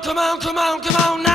come on, come on, come on, now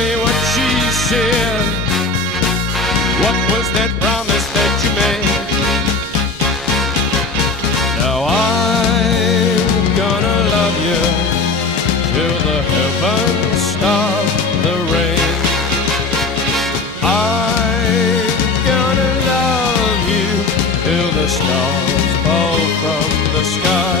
stars fall from the sky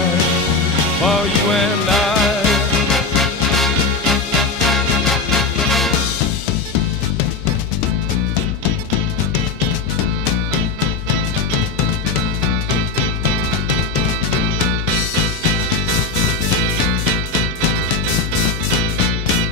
for you and I.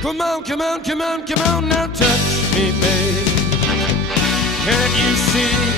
Come on, come on, come on, come on, now touch me, babe. Can't you see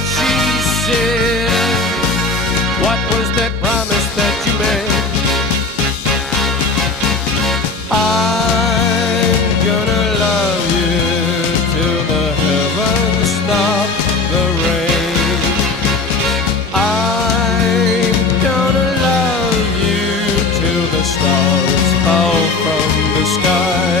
sky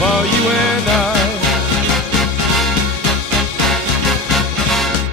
for you and I.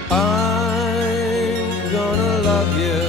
I'm gonna love you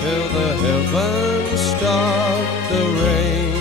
till the heavens stop the rain.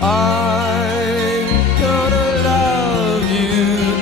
I'm gonna love you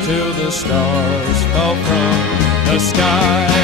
till the stars fall from the sky.